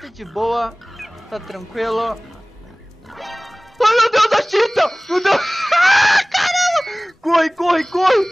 Muito de boa. Tá tranquilo. Ai, meu Deus, a Chita! Meu Deus! Ah, caramba! Corre, corre, corre!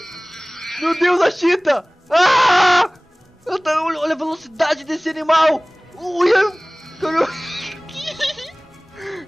Meu Deus, a Chita! Ah! Olha a velocidade desse animal! Olha! Caramba!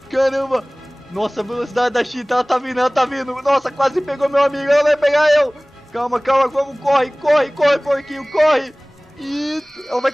Caramba! Nossa, a velocidade da Chita, ela tá vindo, ela tá vindo! Nossa, quase pegou meu amigo, ela vai pegar eu! Calma, calma, vamos, corre, corre, corre, porquinho, corre! E ela vai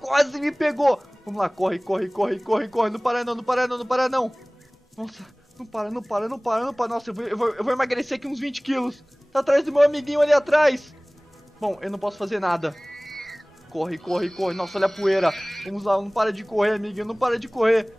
Quase me pegou! Vamos lá, corre, corre, corre, corre, corre! Não para não, não para não, não para não! Nossa, não para, não para, não para, não para! Nossa, eu vou, eu vou, eu vou emagrecer aqui uns 20 quilos! Tá atrás do meu amiguinho ali atrás! Bom, eu não posso fazer nada. Corre, corre, corre. Nossa, olha a poeira. Vamos lá, não para de correr, amiguinho. Não para de correr.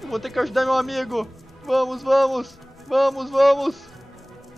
Eu vou ter que ajudar meu amigo. Vamos, vamos. Vamos, vamos.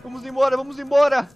Vamos embora, vamos embora.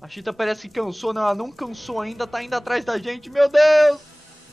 A Chita parece que cansou, não. Ela não cansou ainda. Tá indo atrás da gente. Meu Deus.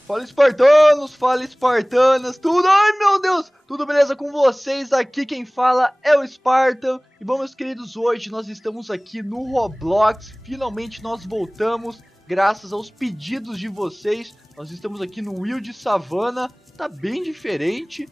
Fala espartanos, fala espartanas, tudo, ai meu Deus, tudo beleza com vocês? Aqui quem fala é o Spartan. E bom meus queridos, hoje nós estamos aqui no Roblox, finalmente nós voltamos graças aos pedidos de vocês. Nós estamos aqui no Will de Savana, tá bem diferente.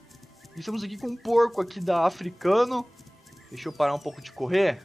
Estamos aqui com um porco aqui da Africano. Deixa eu parar um pouco de correr.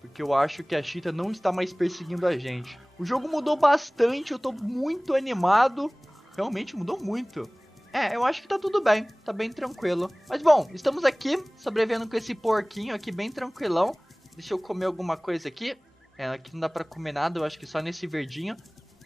Porque eu acho que a Cheetah não está mais perseguindo a gente. O jogo mudou bastante, eu tô muito animado. Realmente mudou muito. É, eu acho que tá tudo bem, tá bem tranquilo. Mas bom, estamos aqui, sobrevivendo com esse porquinho aqui, bem tranquilão. Deixa eu comer alguma coisa aqui. É, aqui não dá pra comer nada, eu acho que só nesse verdinho.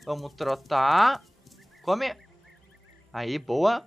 Vamos trotar. Come. Aí, boa.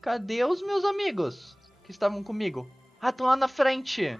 Cadê os meus amigos que estavam comigo? Ah, estão lá na frente.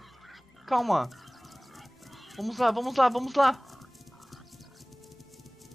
Calma. Vamos lá, vamos lá, vamos lá.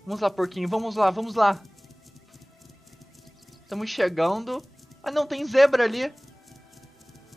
Vamos lá, porquinho, vamos lá, vamos lá. Estamos chegando. Ah, não, tem zebra ali.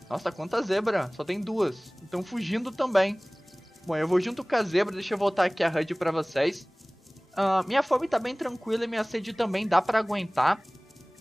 Nossa, quanta zebra? Só tem duas. Estão fugindo também. Bom, eu vou junto com a zebra, deixa eu voltar aqui a HUD pra vocês. Uh, minha fome tá bem tranquila e minha sede também dá pra aguentar.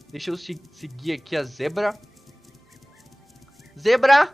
Deixa eu se seguir aqui a zebra. Zebra!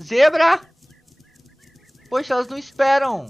Zebra! Poxa, elas não esperam.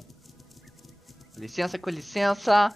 Com licença, com licença.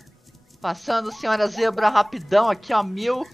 Passando, senhora zebra, rapidão aqui, ó, mil.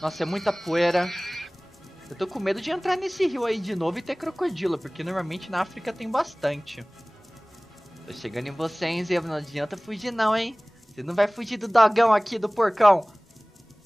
Nossa, é muita poeira. Eu tô com medo de entrar nesse rio aí de novo e ter crocodilo, porque normalmente na África tem bastante. Tô chegando em você, hein, Zebra. Não adianta fugir não, hein. Você não vai fugir do dogão aqui, do porcão.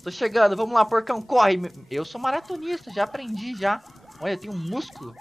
Tô chegando, vamos lá, porcão, corre. Eu sou maratonista, já aprendi, já. Olha, tem um músculo.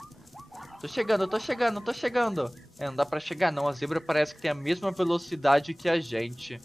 Tô chegando, tô chegando, tô chegando. É, não dá pra chegar não, a zebra parece que tem a mesma velocidade que a gente.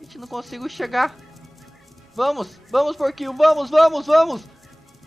Gente não consigo chegar. Vamos, vamos, porquinho, vamos, vamos, vamos.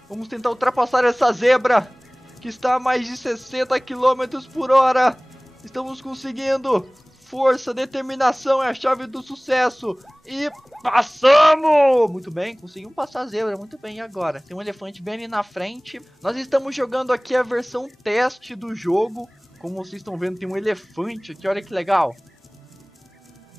Vamos tentar ultrapassar essa zebra, que está a mais de 60 km por hora. Estamos conseguindo. Força, determinação é a chave do sucesso. E passamos! Muito bem, conseguimos passar a zebra, muito bem. E agora? Tem um elefante bem ali na frente. Nós estamos jogando aqui a versão teste do jogo. Como vocês estão vendo, tem um elefante aqui, olha que legal.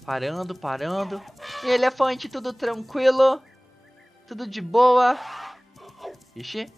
Parando, parando. E elefante, tudo tranquilo. Tudo de boa. Ixi.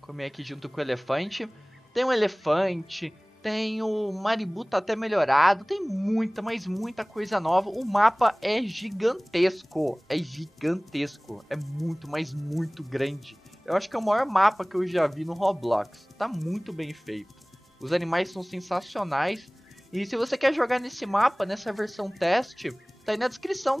Comer aqui junto com o elefante. Tem um elefante. Tem o Maribu tá até melhorado. Tem muita, mas muita coisa nova. O mapa é gigantesco. É gigantesco. É muito, mas muito grande. Eu acho que é o maior mapa que eu já vi no Roblox. Tá muito bem feito. Os animais são sensacionais. E se você quer jogar nesse mapa, nessa versão teste, tá aí na descrição,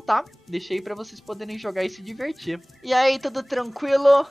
tá? Deixei pra vocês poderem jogar e se divertir. E aí, tudo tranquilo?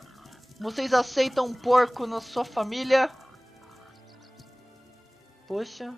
Vocês aceitam um porco na sua família? Poxa.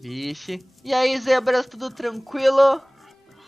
Vixe. E aí, zebras, tudo tranquilo?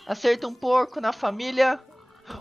Acerta um porco na família?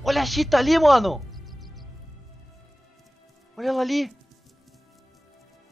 Olha a Chita ali, mano. Olha ela ali.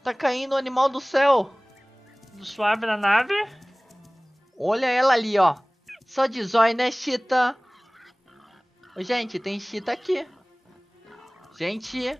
Tá caindo o animal do céu. Do suave na nave. Olha ela ali, ó. Só de zóio, né, Chita? Gente, tem Chita aqui. Gente,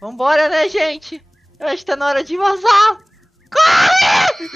vambora, né, gente? Eu acho que tá na hora de vazar. Corre!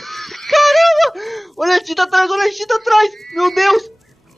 Caramba! Olha a Chita atrás, olha a Chita atrás. Meu Deus.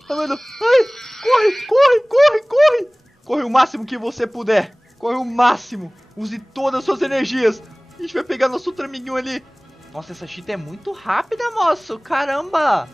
Tá vendo? Ai, corre, corre, corre, corre. Corre o máximo que você puder. Corre o máximo. Use todas as suas energias. A gente vai pegar nosso outro amiguinho ali. Nossa, essa chita é muito rápida, moço. Caramba.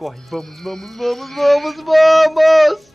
Corre, vamos, vamos, vamos, vamos, vamos.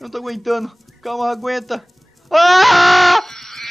Não tô aguentando. Calma, aguenta. Ah!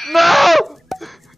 Não!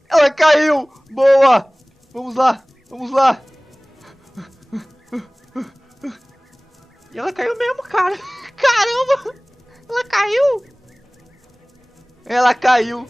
Ela caiu! Boa! Vamos lá, vamos lá. E ela caiu mesmo, cara. Caramba! Ela caiu! Ela caiu.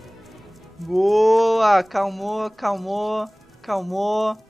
Boa! Calmou, calmou, calmou.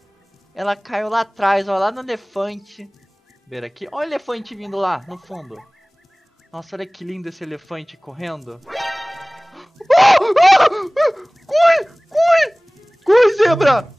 Ela caiu lá atrás, ó, lá no elefante. Ver aqui. Olha o elefante vindo lá, no fundo. Nossa, olha que lindo esse elefante correndo. Oh, oh, corre, corre! Corre, zebra!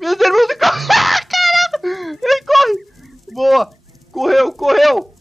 Meu Deus, corre! Caramba! Ele corre! Boa! Correu, correu!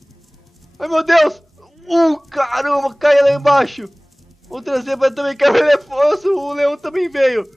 Ai, meu Deus! Uh, caramba, caiu lá embaixo! Outra zebra também caiu, o leão também veio!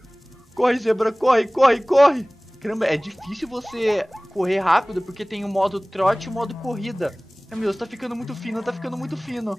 Corre, zebra, corre, corre, corre! Caramba, é difícil você correr rápido porque tem o modo trote e o modo corrida. Ai meu Deus, tá ficando muito fino, tá ficando muito fino.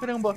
Caramba.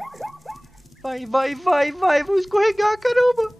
Vai, vai, vai, vai, vou escorregar, caramba.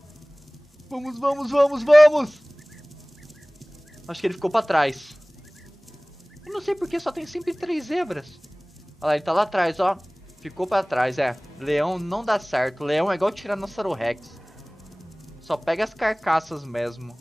Vamos, vamos, vamos, vamos. Acho que ele ficou pra trás. Eu não sei porque só tem sempre três zebras. Olha lá, ele tá lá atrás, ó. Ficou pra trás, é. Leão não dá certo. Leão é igual Tiranossauro Rex. Só pega as carcaças mesmo.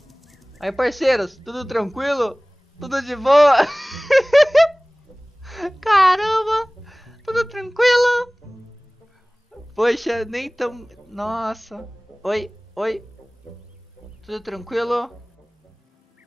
Aí, parceiros, tudo tranquilo? Tudo de boa? Caramba, tudo tranquilo? Poxa, nem tão... Nossa. Oi, oi. Tudo tranquilo?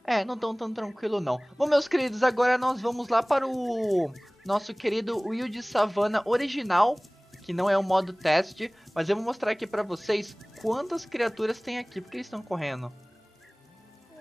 É, não tão tão tranquilo não. Bom, meus queridos, agora nós vamos lá para o nosso querido Will de Savana original, que não é o modo teste, mas eu vou mostrar aqui para vocês quantas criaturas tem aqui, porque eles estão correndo.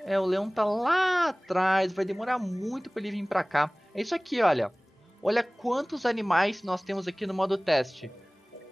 É, o leão tá lá atrás, vai demorar muito para ele vir para cá. É isso aqui, olha. Olha quantos animais nós temos aqui no modo teste.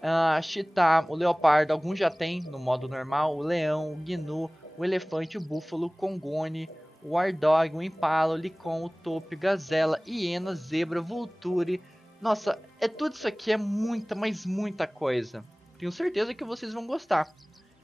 A uh, chita, o leopardo, alguns já tem no modo normal. O leão, o gnu, o elefante, o búfalo, o congone, o ardog, o impala, o licon, o tope, gazela, hiena, zebra, vulture. Nossa, é tudo isso aqui, é muita, mas muita coisa. Tenho certeza que vocês vão gostar.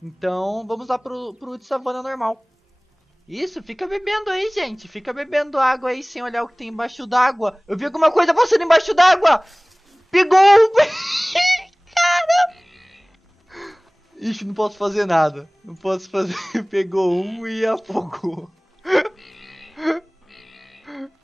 Então, vamos lá pro, pro de savana normal. Isso, fica bebendo aí, gente. Fica bebendo água aí sem olhar o que tem embaixo d'água. Eu vi alguma coisa passando embaixo d'água. Pegou um... Caramba. Ixi, não posso fazer nada. Não posso fazer. Pegou um e afogou.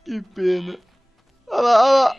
que pena. Olha lá, olha lá.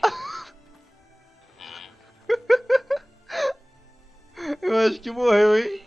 Eu acho que morreu, hein?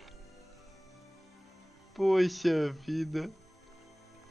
Poxa vida.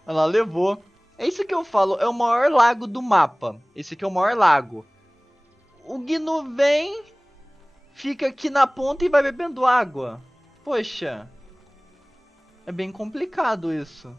Lá, levou. É isso que eu falo, é o maior lago do mapa. Esse aqui é o maior lago. O Gnu vem, fica aqui na ponta e vai bebendo água. Poxa. É bem complicado isso.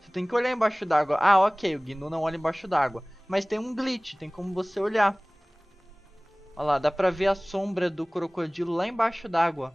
Você tem que olhar embaixo d'água. Ah, ok, o Gnu não olha embaixo d'água. Mas tem um glitch, tem como você olhar. Olha lá, dá pra ver a sombra do crocodilo lá embaixo d'água.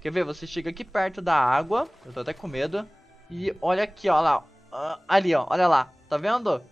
Quer ver? Você chega aqui perto da água. Eu tô até com medo. E olha aqui, ó lá. Ali, ó. Olha lá. Tá vendo?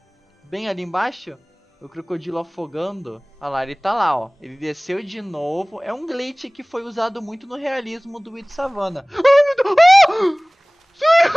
Bem ali embaixo. O crocodilo afogando. Olha lá, ele tá lá, ó. Ele desceu de novo. É um glitch que foi usado muito no realismo do It Savannah. Ai, meu Deus! Ah!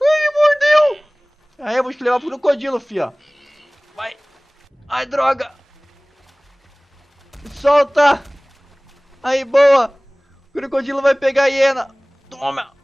Ai, mordeu! Aí te levar pro crocodilo, fia. Vai. Ai, droga. Solta. Aí, boa. O crocodilo vai pegar a hiena. Toma.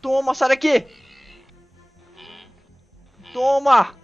Toma, sai daqui! Toma!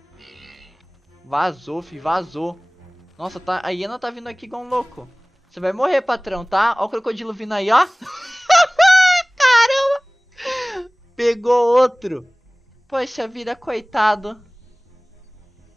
Vazou, fi, vazou. Nossa, tá, a hiena tá vindo aqui igual um louco. Você vai morrer, patrão, tá? Ó o crocodilo vindo aí, ó. Caramba! Pegou outro. Poxa vida, coitado.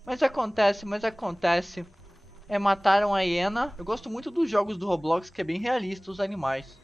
Mas acontece, mas acontece. É, mataram a hiena. Eu gosto muito dos jogos do Roblox, que é bem realista os animais.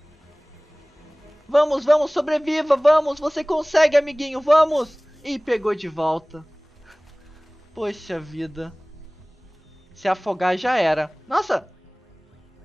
Vamos, vamos, sobreviva, vamos, você consegue, amiguinho, vamos! E pegou de volta. Poxa vida. Se afogar já era. Nossa!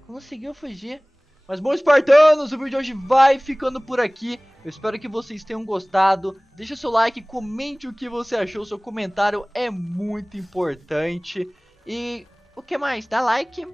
Conseguiu fugir. Mas bom, espartanos, o vídeo de hoje vai ficando por aqui. Eu espero que vocês tenham gostado. Deixa seu like, comente o que você achou. Seu comentário é muito importante. E o que mais? Dá like.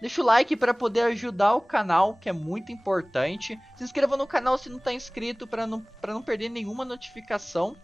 Deixa o like para poder ajudar o canal, que é muito importante. Se inscreva no canal se não está inscrito para não, não perder nenhuma notificação.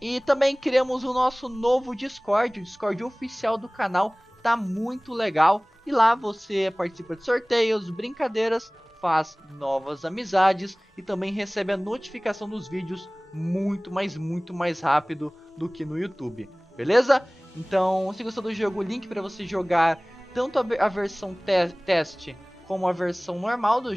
E também criamos o nosso novo Discord, o Discord oficial do canal. Tá muito legal. E lá você participa de sorteios, brincadeiras, faz novas amizades e também recebe a notificação dos vídeos muito, mas muito mais rápido do que no YouTube. Beleza? Então, se gostou do jogo, o link para você jogar tanto a, a versão te teste como a versão normal do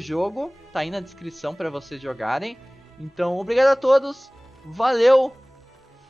jogo tá aí na descrição para vocês jogarem. Então, obrigado a todos, valeu,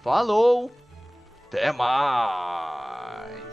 falou, até mais!